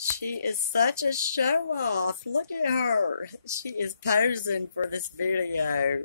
She is such a show off. Look at her. She is posing for this video.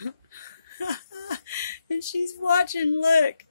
and she's watching, look.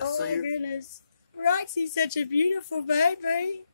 Oh my goodness. Roxy's such a beautiful baby.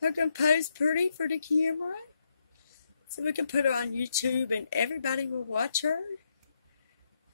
Who can pose pretty for the camera. So we can put her on YouTube and everybody will watch her.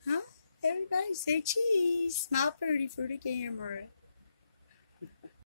Huh? Everybody say cheese. Smile pretty for the camera.